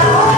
아